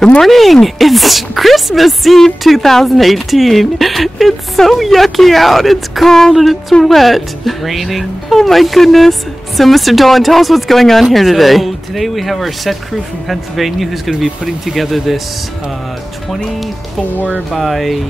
Good morning. It's Christmas Eve 2018. It's so yucky out. It's cold and it's wet. It's raining. Oh my goodness. So, Mr. Dolan, tell us what's going on here today. So today we have our set crew from Pennsylvania who's going to be putting together this uh, 24 by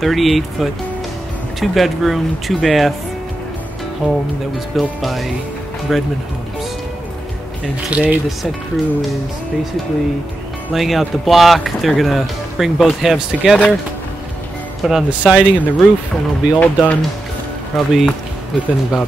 38 foot, two bedroom, two bath home that was built by Redman Homes. And today the set crew is basically laying out the block. They're going to bring both halves together, put on the siding and the roof, and it'll be all done probably within about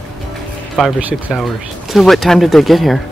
five or six hours. So, what time did they get here?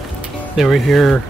They were here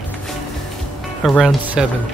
around 7.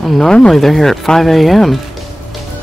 Well, normally they're here at 5 a.m.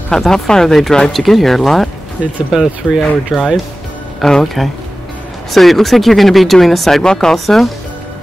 How, how far do they drive to get here? A lot? It's about a three hour drive. Oh, okay. So, it looks like you're going to be doing the sidewalk also?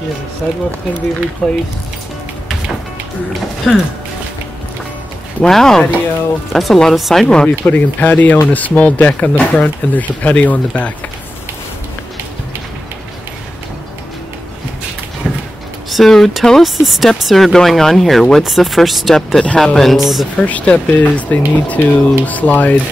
Yeah, the sidewalk's going to be replaced. Wow. Patio. That's a lot of We'll sidewalk. be putting a patio and a small deck on the front, and there's a patio on the back. So, tell us the steps that are going on here. What's the first step that happens? So the first step is they need to slide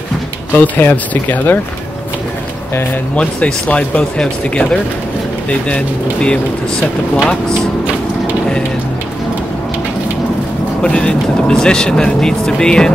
both halves together. And once they slide both halves together, they then will be able to set the blocks and put it into the position that it needs to be in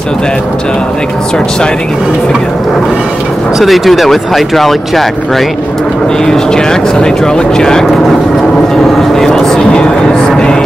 so that uh, they can start siding and roofing it. So, they do that with hydraulic jack, right? They use jacks, a hydraulic jack. Uh, they also use a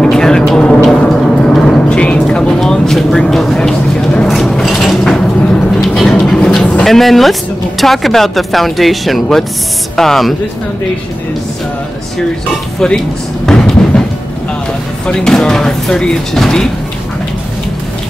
mechanical chain come along to bring both And then let's talk about the foundation. What's um This foundation is uh, a series of footings. Uh, the footings are 30 inches deep.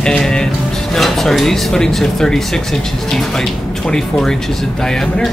And, no, I'm sorry, these footings are 36 inches deep by 24 inches in diameter.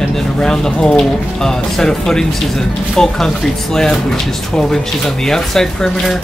And then around the whole uh, set of footings is a full concrete slab, which is 12 inches on the outside perimeter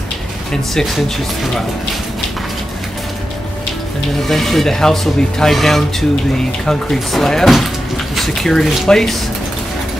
and 6 inches throughout. And then eventually the house will be tied down to the concrete slab to secure it in place.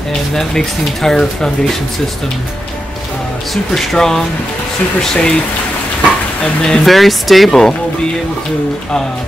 And that makes the entire foundation system uh, super strong, super safe, and then very stable? we'll be able to um,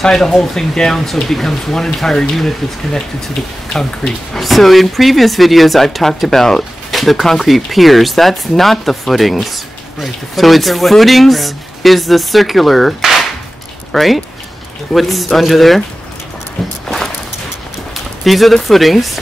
tie the whole thing down so it becomes one entire unit that's connected to the concrete. So in previous videos I've talked about the concrete piers. That's not the footings. Right. The So it's footings are what's the is the circular, right? What's under there? These are the footings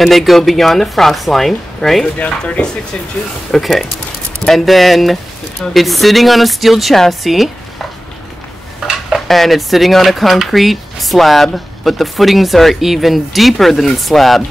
and they go beyond the frost line, right? Go down 36 inches. Okay. And then It's sitting on a steel chassis and it's sitting on a concrete slab, but the footings are even deeper than the slab.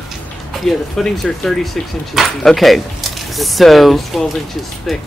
Yeah, the footings are 36 inches deep. Okay, The so- 12 inches thick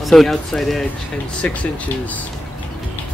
on So- the outside edge and 6 inches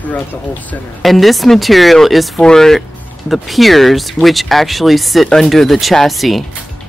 throughout the whole center. and this material is for the piers which actually sit under the chassis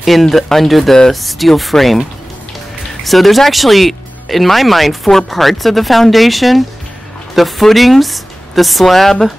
in the under the steel frame. So there's actually in my mind four parts of the foundation. The footings, the slab,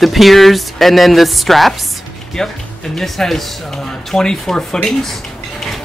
the piers, and then the straps. Yep, and this has uh, 24 footings,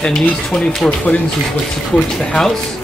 and these 24 footings is what supports the house.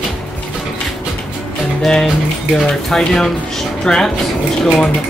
And then there are tie-down straps which go on the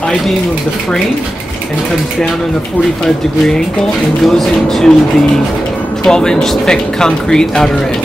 I-beam of the frame and comes down on a 45 degree angle and goes into the 12 inch thick concrete outer edge.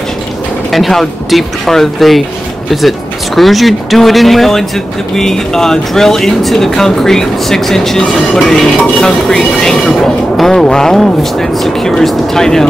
And how deep are they? Is it screws you do it in they with? go into, we uh, drill into the concrete six inches and put a concrete anchor bolt. oh wow! which then secures the tie down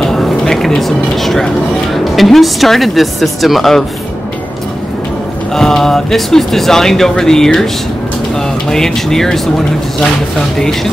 uh, mechanism in the strap. And who started this system of? Uh, this was designed over the years. Uh, my engineer is the one who designed the foundation.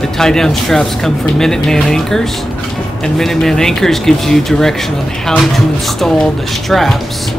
The tie down straps come from Minuteman Anchors, and Minuteman Anchors gives you direction on how to install the straps.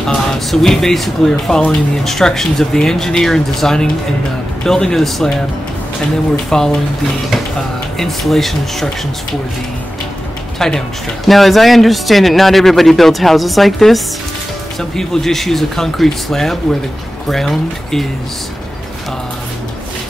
Uh, so we basically are following the instructions of the engineer in designing and the building of the slab, and then we're following the uh, installation instructions for the tie down strap. Now, as I understand it, not everybody builds houses like this. Some people just use a concrete slab where the ground is, um,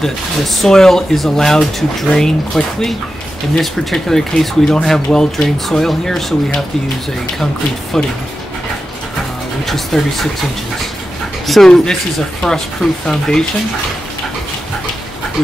the, the soil is allowed to drain quickly In this particular case, we don't have well-drained soil here, so we have to use a concrete footing, uh, which is 36 inches. So- Because this is a frost-proof foundation.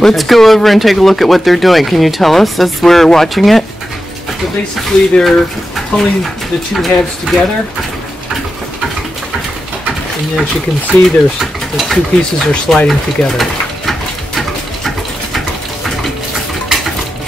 Let's go over and take a look at what they're doing. Can you tell us as we're watching it? So basically, they're pulling the two halves together. And as you can see, there's the two pieces are sliding together.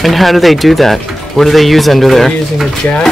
And how do they do that? What do they use under They're there? using a jack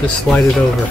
to slide it over.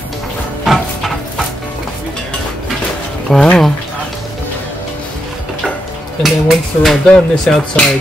Wow. And then once they're all done, this outside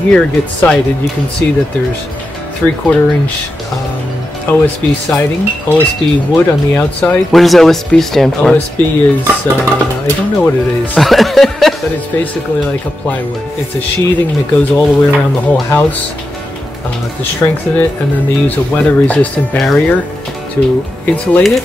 here gets sided. You can see that there's three quarter inch um, OSB siding, OSB wood on the outside. What does OSB stand for? OSB is, uh, I don't know what it is, but it's basically like a plywood. It's a sheathing that goes all the way around the whole house uh, to strengthen it, and then they use a weather resistant barrier to insulate it.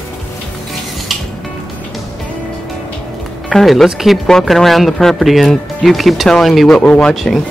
All right, let's keep walking around the property and you keep telling me what we're watching. Be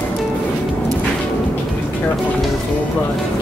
careful, there's old mud.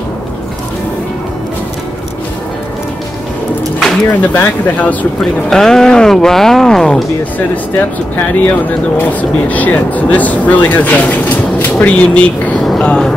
Here in the back of the house, we're putting a Oh, wow. There'll be a set of steps, a patio, and then there'll also be a shed. So this really has a pretty unique um,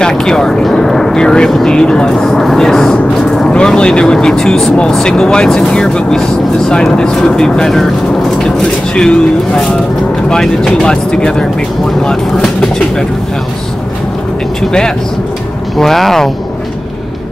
backyard. We were able to utilize this. Normally there would be two small single wides in here, but we decided this would be better to put two, uh, combine the two lots together and make one lot for a two-bedroom house and two baths. Wow.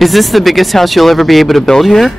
Is this the biggest house you'll ever be able to build here?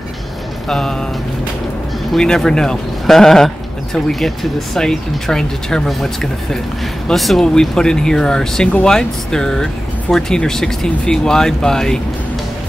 Um, we never know. until we get to the site and try and determine what's going to fit. Most of what we put in here are single wides. They're 14 or 16 feet wide by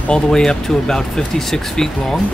all the way up to about 56 feet long.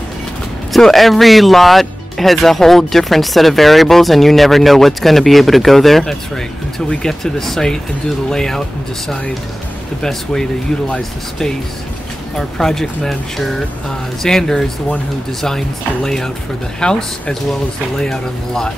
So every lot has a whole different set of variables and you never know what's going to be able to go there? That's right. Until we get to the site and do the layout and decide the best way to utilize the space. Our project manager, uh, Xander, is the one who designs the layout for the house as well as the layout on the lot.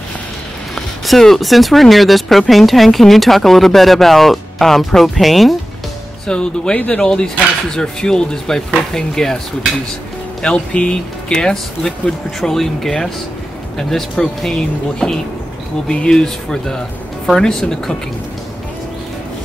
So since we're near this propane tank, can you talk a little bit about um, propane? So the way that all these houses are fueled is by propane gas, which is LP gas, liquid petroleum gas, and this propane will heat will be used for the furnace and the cooking.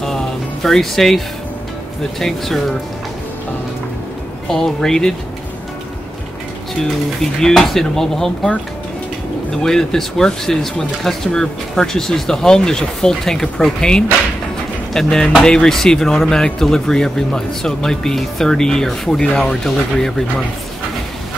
Um, very safe. The tanks are all rated to be used in a mobile home park. The way that this works is when the customer purchases the home, there's a full tank of propane and then they receive an automatic delivery every month. So it might be 30 or 40 hour delivery every month.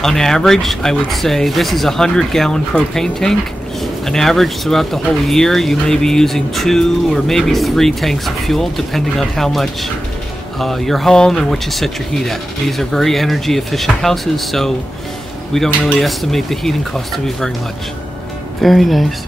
On average, I would say this is a 100 gallon propane tank. On average, throughout the whole year, you may be using two or maybe three tanks of fuel, depending on how much uh, your home and what you set your heat at. These are very energy efficient houses, so we don't really estimate the heating cost to be very much. Very nice.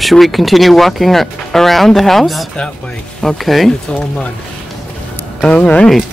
Should we continue walking around the house? Not that way. Okay. It's all mud. All right.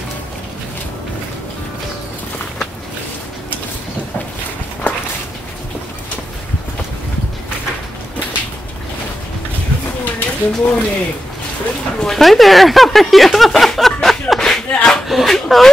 Good morning. Hi there. How are you?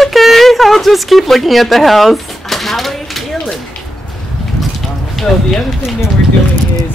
okay. I'll just keep looking at the house. How are you feeling? So the other thing that we're doing is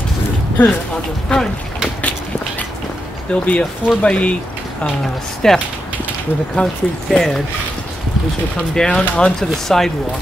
on the front, there'll be a four by eight uh, step with a concrete pad, which will come down onto the sidewalk.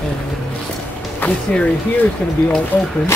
And this area here is going to be all open,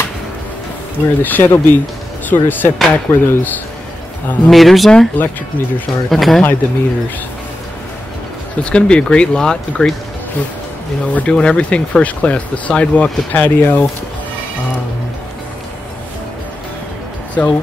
where the shed will be sort of set back where those uh, Meters are? electric meters are to kind Okay. of hide the meters. So it's going to be a great lot, a great, you know, we're doing everything first class. The sidewalk, the patio. Um, so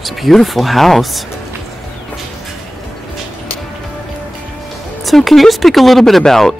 It's a beautiful house. So, can you speak a little bit about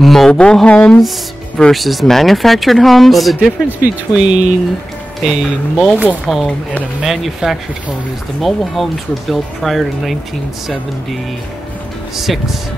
mobile homes versus manufactured homes? Well, the difference between a mobile home and a manufactured home is the mobile homes were built prior to 1976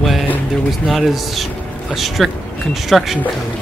when there was not as a strict construction code.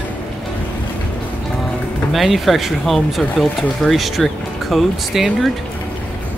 Uh, the manufactured homes are built to a very strict code standard,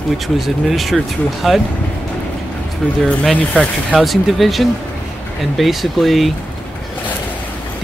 which was administered through HUD, through their manufactured housing division, and basically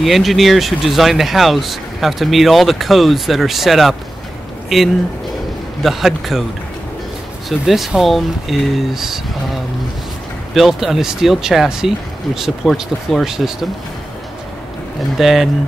the engineers who design the house have to meet all the codes that are set up in the HUD code. So this home is um, built on a steel chassis which supports the floor system. And then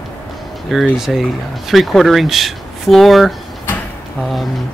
there is a uh, three quarter inch floor. Um,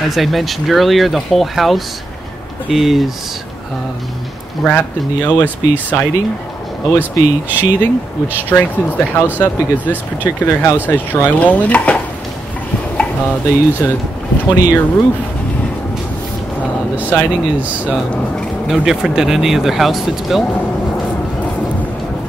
as I mentioned earlier, the whole house is um, wrapped in the OSB siding, OSB sheathing, which strengthens the house up because this particular house has drywall in it. Uh, they use a 20 year roof. Uh, the siding is um, no different than any other house that's built.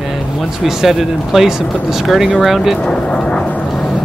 And once we set it in place and put the skirting around it,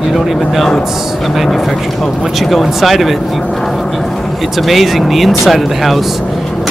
you don't even know it's a manufactured home. Once you go inside of it, you, it's amazing. The inside of the house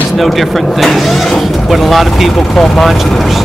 is no different than what a lot of people call modulars.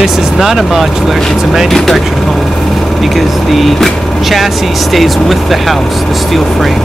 This is not a modular, it's a manufactured home because the chassis stays with the house, the steel frame.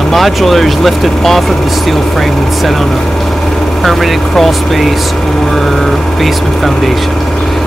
A modular is lifted off of the steel frame and set on a permanent crawl space or basement foundation.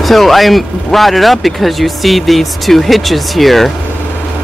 So I brought it up because you see these two hitches here,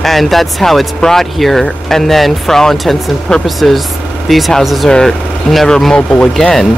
and that's how it's brought here. And then, for all intents and purposes, these houses are never mobile again.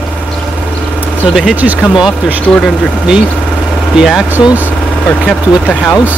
So the hitches come off, they're stored underneath. The axles are kept with the house.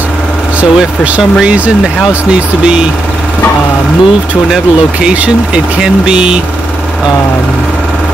So if for some reason the house needs to be uh, moved to another location, it can be um,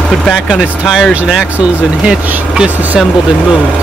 put back on its tires and axles and hitch, disassembled and moved.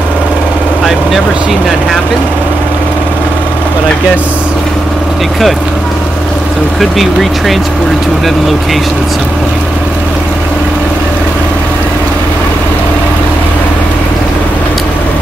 I've never seen that happen, but I guess it could. So it could be retransported to another location at some point.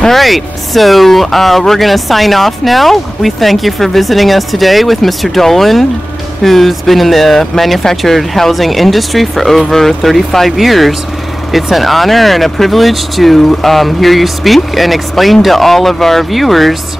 All right, so uh, we're going to sign off now. We thank you for visiting us today with Mr. Dolan, who's been in the manufactured housing industry for over 35 years. It's an honor and a privilege to um, hear you speak and explain to all of our viewers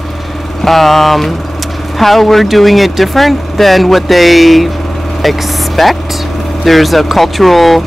um, how we're doing it different than what they expect. There's a cultural,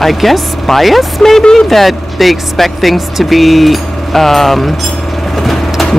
I guess, bias maybe that they expect things to be um,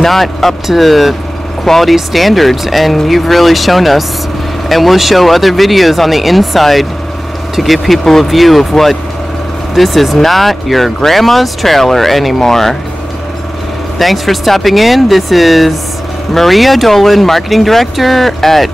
not up to quality standards, and you've really shown us. And we'll show other videos on the inside to give people a view of what this is not your grandma's trailer anymore. Thanks for stopping in. This is Maria Dolan, Marketing Director at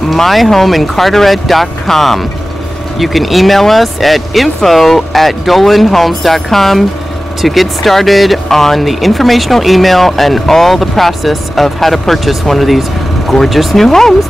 myhomeincarteret.com. You can email us at info at dolanhomes.com to get started on the informational email and all the process of how to purchase one of these gorgeous new homes.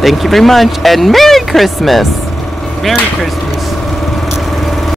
Thank you very much and Merry Christmas! Merry Christmas!